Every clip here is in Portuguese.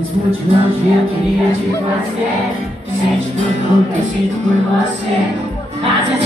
Escute longe, eu queria te fazer Sente tudo que sinto por você. Às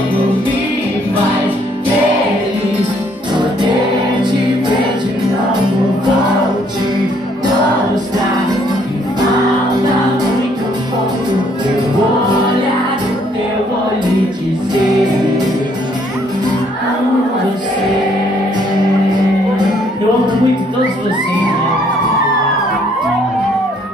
meu jogo Me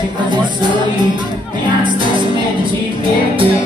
te fazer sorrir Tem a distância, medo de perder.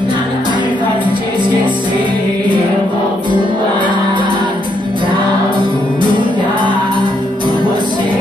Nada vai me fazer te esquecer. Eu vou voar pra algum lugar Com você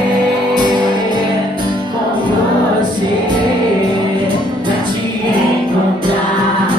Com você Pra te encontrar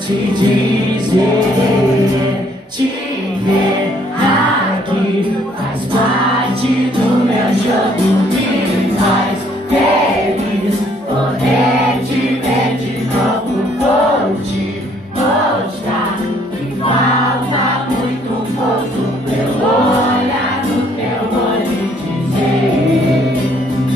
Te dizer Te ver aqui. Faz parte do meu jogo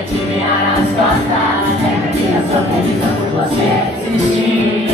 te virar as costas É que eu sou feliz por você existir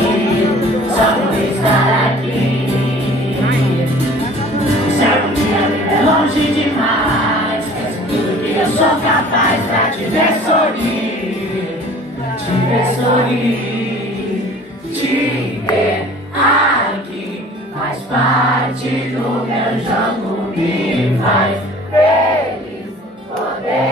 Só por estar aqui Se algum dia viver longe demais tudo que eu sou capaz pra te ver sorrir Te ver sorrir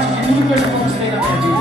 parte de tudo que eu já conquistei na minha vida.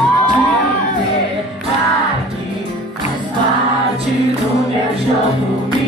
Viver aqui faz parte do meu jogo.